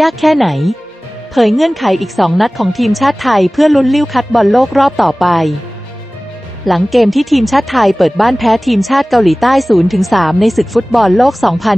ยากแค่ไหน เผยเงื่อนไขอีก2นัดของทีมชาติไทยเพื่อลุ้นลิ้วคัดบอลโลกรอบต่อไป หลังเกมที่ทีมชาติไทยเปิดบ้านแพ้ทีมชาติเกาหลีใต้ 0-3 ในศึกฟุตบอลโลก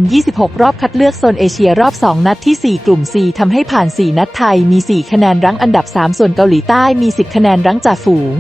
2026 รอบคัดเลือกโซนเอเชียรอบ 2 นัดที่ 4 กลุ่ม C ทำให้ผ่าน 4 นัดไทยมี 4 คะแนนรั้งอันดับ 3 ส่วนเกาหลีใต้มี 10 คะแนนรั้งจ่าฝูง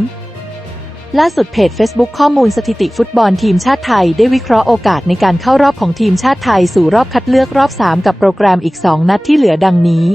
ล่าสุดเพจ Facebook ข้อมูลสถิติฟุตบอลทีมชาติไทย ได้วิเคราะห์โอกาสในการเข้ารอบของทีมชาติไทยสู่รอบคัดเลือกรอบ 3 กับโปรแกรมอีก 2 นัดที่เหลือดังนี้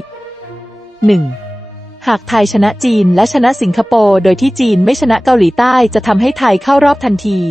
1. หากไทยชนะจีนและชนะสิงคโปร์โดยที่จีนไม่ชนะเกาหลีใต้จะทำให้ไทยเข้ารอบทันที 2.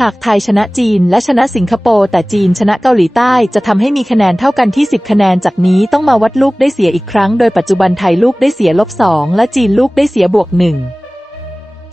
หากไทยชนะจีนและชนะสิงคโปร์แต่จีนชนะเกาหลีใต้จะทำให้มีคะแนนเท่ากันที่ 10 คะแนนจากนี้ต้องมาวัดลูกได้เสียอีกครั้ง โดยปัจจุบันไทยลูกได้เสียลบ2และจีนลูกได้เสียบวก1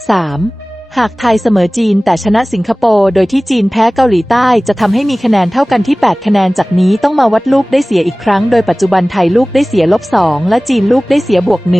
3. หากไทยเสมอจีนแต่ชนะสิงคโปร์โดยที่จีนแพ้เกาหลีใต้จะทำให้มีคะแนนเท่ากันที่ 8 คะแนนจากนี้ต้องมาวัดลูกได้เสียอีกครั้งโดยปัจจุบันไทยลูกได้เสียลบ2และจีนลูกได้เสียบวก 1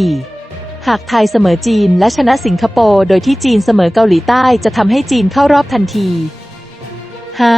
4. หากไทยเสมอจีนและชนะสิงคโปร์โดยที่จีนเสมอเกาหลีใต้จะทำให้จีนเข้ารอบทันที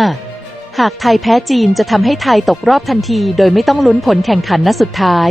5. หากไทยแพ้จีนจะทำให้ไทยตกรอบทันที โดยไม่ต้องลุ้นผลแข่งขันนัดสุดท้าย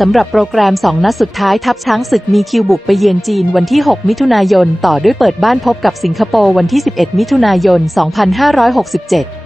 สำหรับโปรแกรม 2 นัดสุดท้ายทัพช้างศึกมีคิวบุกไปเยือนจีนวันที่ 6 มิถุนายน ต่อด้วยเปิดบ้านพบกับสิงคโปร์วันที่ 11 มิถุนายน 2567